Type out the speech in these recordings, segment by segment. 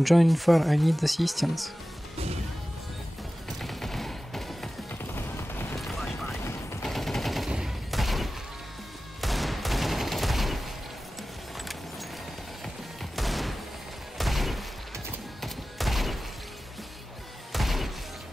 Join far, I need assistance.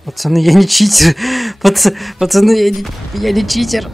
Пацаны, я не читер. Пац... Пацаны, я не, я не читер.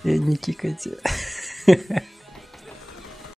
Я не кикайте.